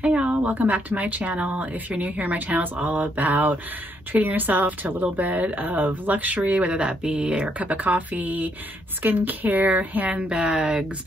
Hey y'all, welcome back to my channel. If you're new here, my channel is all about treating yourself to a little bit of luxury, whether that be a cup of coffee, skincare, handbags,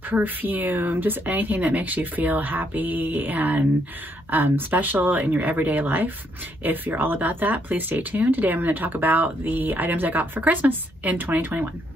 perfume, just anything that makes you feel happy and um, special in your everyday life. If you're all about that, please stay tuned. Today I'm going to talk about the items I got for Christmas in 2021.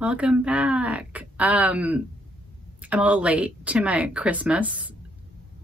Welcome back. Um, I'm a little late to my Christmas,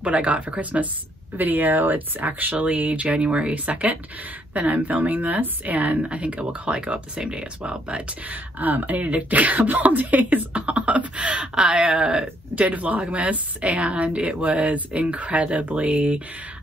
what I got for Christmas video. It's actually January 2nd that I'm filming this and I think it will probably go up the same day as well, but um, I needed a couple days off. I uh, did Vlogmas and it was incredibly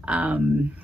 um,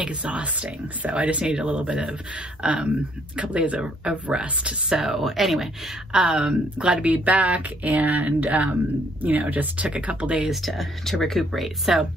exhausting. So I just needed a little bit of um, a couple days of, of, rest. So anyway, um, glad to be back and um, you know just took a couple days to to recuperate. So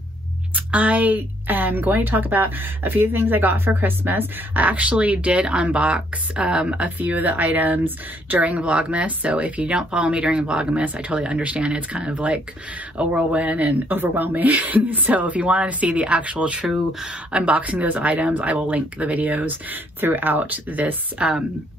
I am going to talk about a few things I got for Christmas. I actually did unbox um, a few of the items during Vlogmas. So if you don't follow me during Vlogmas, I totally understand. It's kind of like a whirlwind and overwhelming. so if you want to see the actual true unboxing those items, I will link the videos throughout this um,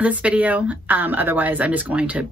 this video. Um, otherwise, I'm just going to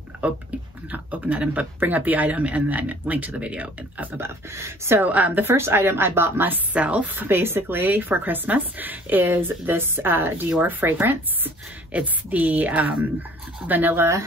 not open that in, but bring up the item and then link to the video up above. So um, the first item I bought myself basically for Christmas is this uh, Dior fragrance. It's the um, Vanilla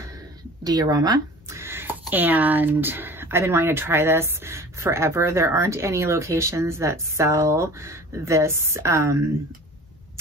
Diorama. And I've been wanting to try this forever. There aren't any locations that sell this um,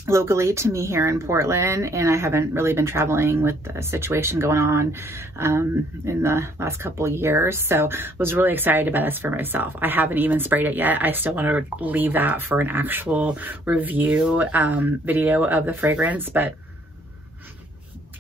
locally to me here in Portland and I haven't really been traveling with the situation going on um, in the last couple years so was really excited about this for myself. I haven't even sprayed it yet. I still want to leave that for an actual review um, video of the fragrance but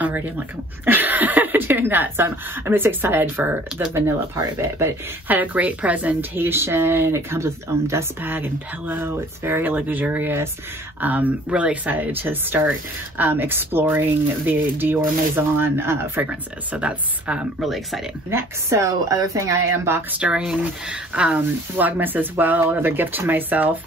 already I'm like doing that. So I'm, I'm just excited for the vanilla part of it, but had a great presentation. It comes with its own dust bag and pillow. It's very luxurious. Um, really excited to start um, exploring the Dior Maison uh, fragrances. So that's um, really exciting. Next, so other thing I unboxed during um, Vlogmas as well, another gift to myself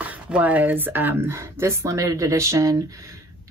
was um, this limited edition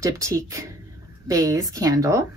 Diptyque Baies candle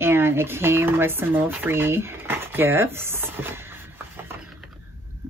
and it came with some little free gifts.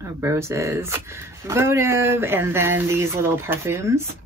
Of roses. Votive and then these little perfumes.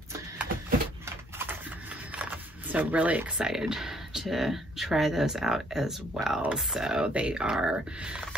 So really excited to try those out as well. So they are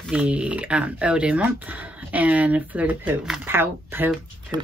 the um, eau de menthe and fleur de pow, pow, pow.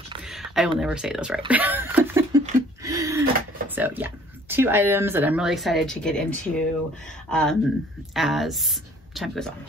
i will never say those right. So yeah two items that I'm really excited to get into um, as time goes on.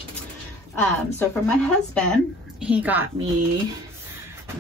Um, so for my husband, he got me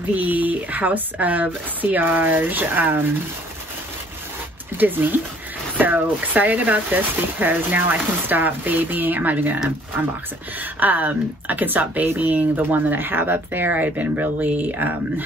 the House of Sillage um, Disney. So excited about this because now I can stop babying. I'm not even gonna unbox it. Um, I can stop babying the one that I have up there. I've been really um,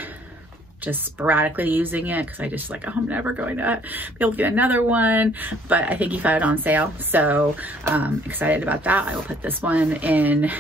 just sporadically using it because I just like, oh, I'm never going to be able to get another one. But I think he found it on sale. So um, excited about that. I will put this one in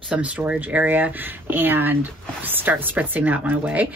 some storage area and start spritzing that one away.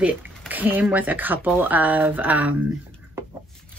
It came with a couple of, um,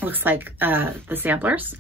looks like uh, the samplers.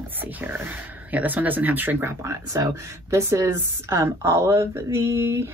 Let's see here. Yeah, this one doesn't have shrink wrap on it. So this is um, all of the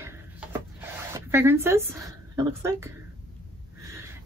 fragrances it looks like.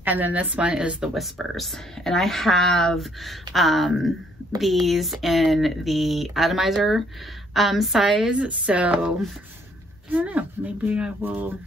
And then this one is the Whispers. And I have um, these in the atomizer um, size. So I don't know, maybe I will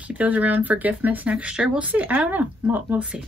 keep those around for Giftmas next year. We'll see. I don't know. We'll, we'll see.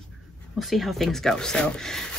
We'll see how things go. So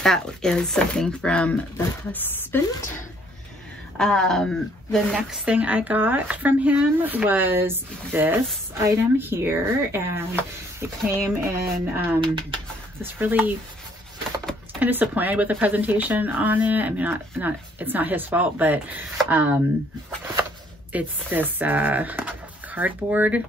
that is something from the husband. Um, the next thing I got from him was this item here, and it came in um, this really kind of disappointed with the presentation on it. I mean, not, not, it's not his fault, but um, it's this uh, cardboard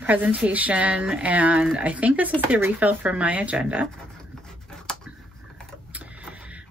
presentation, and I think this is the refill for my agenda.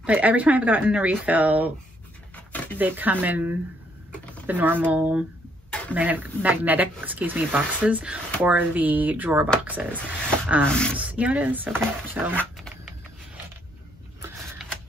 but every time I've gotten a refill, they come in the normal magnetic, magnetic, excuse me, boxes or the drawer boxes. Um, yeah, it is. Okay, so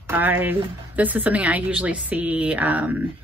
I, this is something I usually see, um,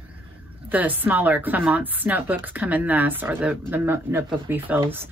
the smaller Clemence notebooks come in this or the, the notebook refills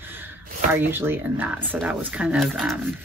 are usually in that. So that was kind of, um,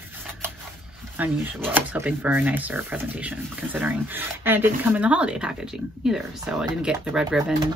unusual. I was hoping for a nicer presentation considering, and it didn't come in the holiday packaging either. So I didn't get the red ribbon.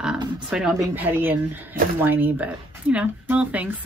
Um, so I know I'm being petty and, and whiny, but you know, little things,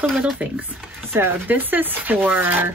the little things. So this is for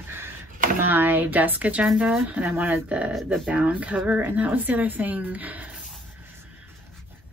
my desk agenda and I wanted the, the bound cover. And that was the other thing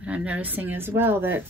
that I'm noticing as well that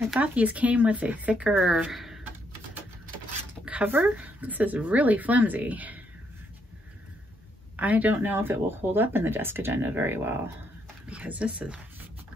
I thought these came with a thicker cover. This is really flimsy. I don't know if it will hold up in the desk agenda very well because this is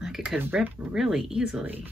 like it could rip really easily.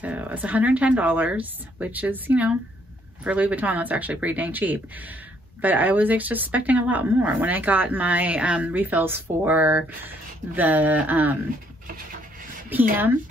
So it's $110, which is, you know, for Louis Vuitton, that's actually pretty dang cheap. But I was expecting a lot more. When I got my um, refills for the um, PM,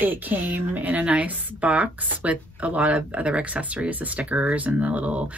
it came in a nice box with a lot of other accessories, the stickers and the little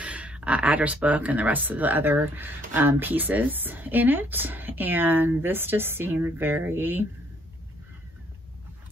uh, address book and the rest of the other um, pieces in it. And this just seemed very,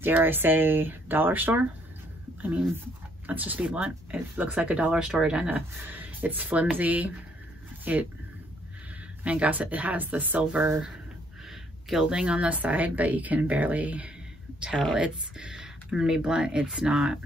dare I say, dollar store. I mean, let's just be blunt. It looks like a dollar store agenda. It's flimsy. It, I guess it has the silver gilding on the side, but you can barely tell. It's, I'm gonna be blunt, it's not,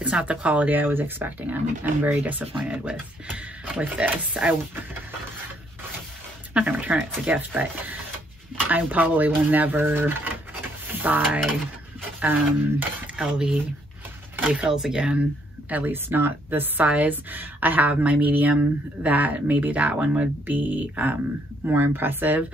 it's not the quality I was expecting. I'm, I'm very disappointed with, with this. I, I'm not gonna return it, it's a gift, but I probably will never buy um, LV refills again at least not this size. I have my medium that maybe that one would be um, more impressive.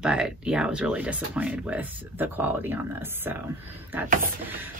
But yeah, I was really disappointed with the quality on this. So that's,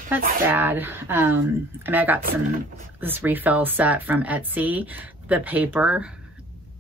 that's sad. Um, I mean, I got some, this refill set from Etsy. The paper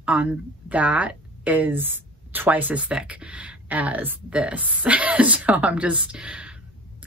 on that is twice as thick as this. so I'm just,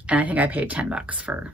and I think I paid 10 bucks for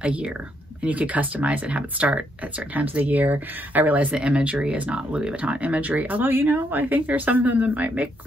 a year and you could customize it have it start at certain times of the year. I realize the imagery is not Louis Vuitton imagery, although, you know, I think there's some of them that might make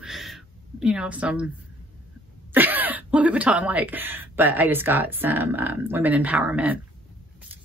you know, some Louis Vuitton like, but I just got some um, women empowerment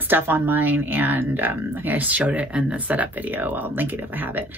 stuff on mine and um, I think I showed it in the setup video. I'll link it if I have it.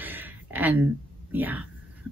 And yeah,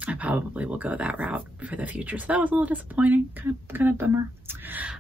I probably will go that route for the future. So that was a little disappointing, kind of, kind of bummer.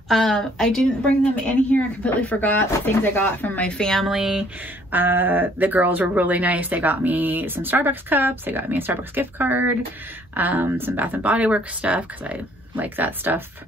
Um, I didn't bring them in here. I completely forgot the things I got from my family. Uh, the girls were really nice. They got me some Starbucks cups. They got me a Starbucks gift card, um, some Bath and Body Works stuff because I like that stuff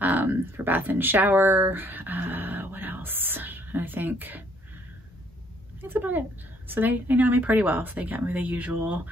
um, for bath and shower. Uh, what else? I think that's about it. So they, they know me pretty well. So they got me the usual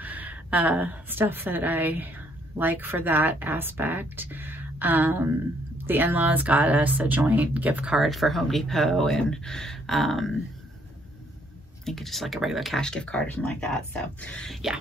uh, stuff that I like for that aspect. Um, the in-laws got us a joint gift card for Home Depot and um, I think it's just like a regular cash gift card or something like that. So yeah.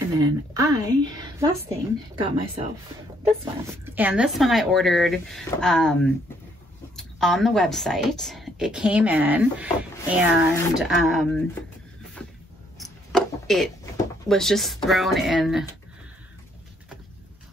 And then I, last thing, got myself this one. And this one I ordered um, on the website. It came in and um, it was just thrown in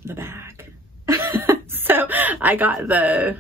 the bag. so I got the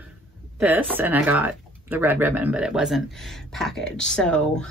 this and I got the red ribbon, but it wasn't packaged. So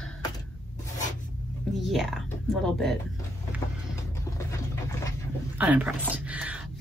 yeah, a little bit unimpressed.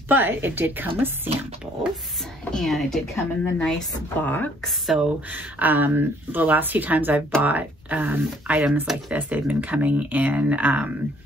But it did come with samples and it did come in the nice box. So um, the last few times I've bought um, items like this, they've been coming in um,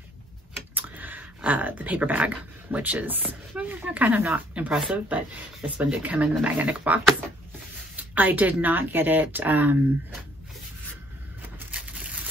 uh, the paper bag, which is eh, kind of not impressive, but this one did come in the magnetic box. I did not get it, um,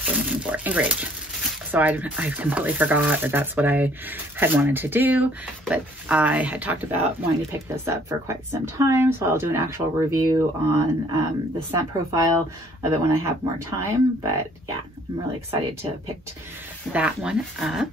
what I'm looking for, engraved. So I, I completely forgot that that's what I had wanted to do, but I had talked about wanting to pick this up for quite some time. So I'll do an actual review on um, the scent profile of it when I have more time. But yeah, I'm really excited to have picked that one up.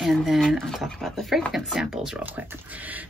And then I'll talk about the fragrance samples real quick.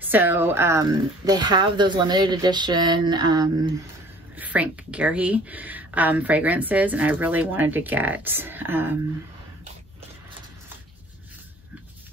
So um, they have those limited edition um, Frank Gehry um, fragrances, and I really wanted to get um,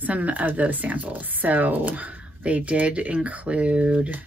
some of those samples. So they did include,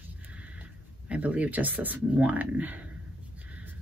I believe, just this one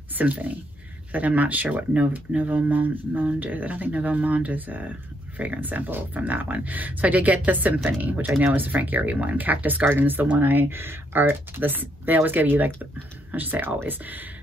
symphony but I'm not sure what Novo, Novo Monde is. I don't think Nouveau Monde is a fragrance sample from that one. So I did get the Symphony, which I know is the Frank Gehry one. Cactus Garden is the one I are this. They always give you like I should say always.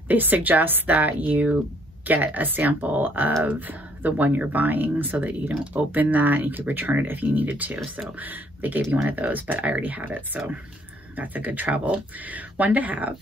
They suggest that you get a sample of the one you're buying so that you don't open that and you could return it if you needed to. So they gave you one of those, but I already have it. So that's a good travel one to have.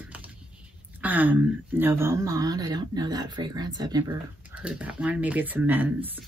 Um, Nouveau Monde, I don't know that fragrance. I've never heard of that one. Maybe it's a men's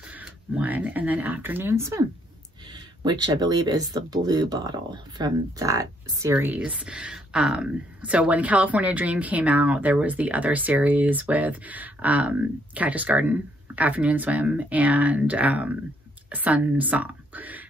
one. And then Afternoon Swim, which I believe is the blue bottle from that series. Um, so when California Dream came out, there was the other series with um, Cactus Garden, Afternoon Swim, and um, Sun Song.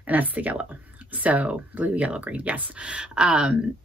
And that's the yellow. So blue, yellow, green, yes. Um,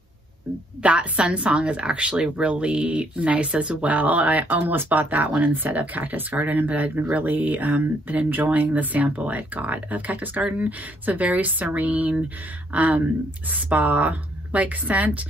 that Sun Song is actually really nice as well. I almost bought that one instead of Cactus Garden, but I've really um, been enjoying the sample I got of Cactus Garden. It's a very serene um, spa-like scent,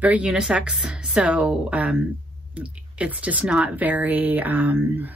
very unisex. So um, it's just not very um,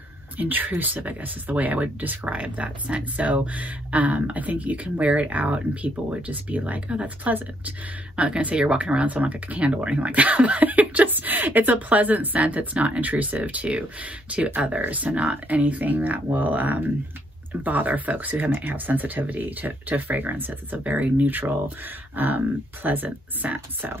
intrusive, I guess is the way I would describe that scent. So um, I think you can wear it out and people would just be like, oh, that's pleasant. I'm not gonna say you're walking around someone like a candle or anything like that. just, it's a pleasant scent that's not intrusive to, to others. So not anything that will, um, bother folks who might have sensitivity to, to fragrances. It's a very neutral, um, pleasant scent. So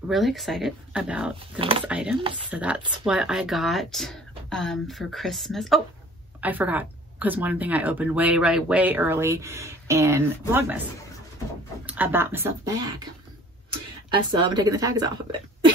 really excited about those items. So that's what I got um, for Christmas. Oh, I forgot because one thing I opened way, way, way early in Vlogmas. I bought myself a bag. Uh, so I'm taking the tags off of it.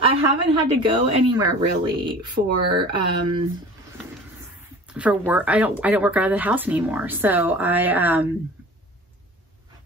I haven't had to go anywhere really for um, for work. I don't I don't work out of the house anymore. So I um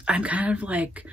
I'm kind of like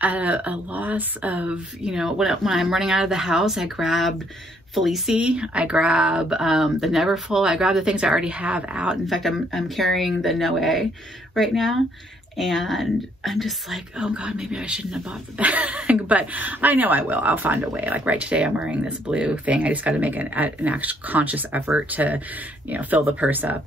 at a, a loss of, you know, when, when I'm running out of the house, I grab Félicie. I grab um, the Neverfull. I grab the things I already have out. In fact, I'm, I'm carrying the Noe right now. And I'm just like, oh God, maybe I shouldn't have bought the bag. but I know I will. I'll find a way. Like right today, I'm wearing this blue thing. I just got to make an, an actual conscious effort to, you know, fill the purse up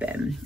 and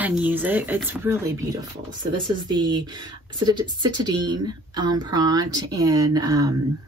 and use it. It's really beautiful. So this is the Citadine Empreinte in um,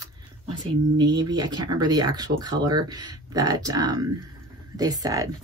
I want to say navy. I can't remember the actual color that um, they said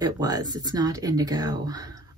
it was. It's not indigo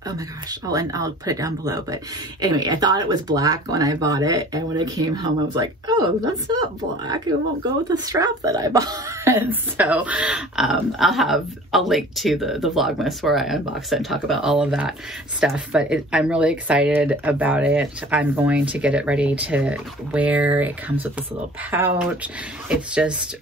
oh my gosh, I'll, and I'll put it down below. But anyway, I thought it was black when I bought it. And when I came home, I was like, oh, that's not black. It won't go with the strap that I bought. so um, I'll have a link to the, the Vlogmas where I unbox it and talk about all of that stuff. But it, I'm really excited about it. I'm going to get it ready to wear. It comes with this little pouch. It's just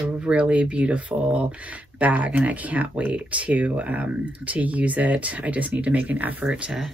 really beautiful bag and I can't wait to um, to use it. I just need to make an effort to,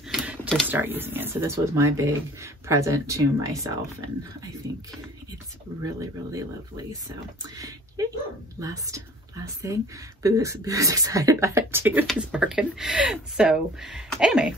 to start using it. So this was my big present to myself and I think it's really, really lovely. So yay. last last thing. Boo's, Boo's excited about it too. He's barking. So anyway,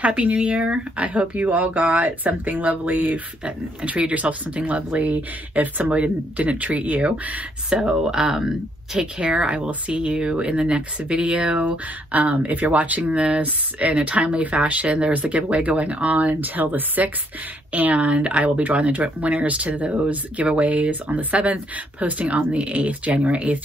Happy New Year. I hope you all got something lovely and, and treated yourself something lovely if somebody didn't, didn't treat you. So um, take care. I will see you in the next video. Um, if you're watching this in a timely fashion, there's a giveaway going on until the 6th, and I will be drawing the winners to those giveaways on the 7th, posting on the 8th, January 8th,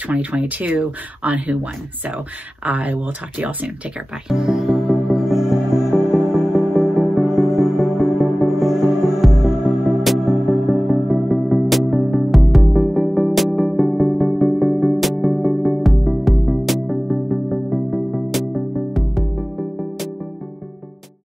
2022 on Who Won. So I will talk to you all soon. Take care. Bye.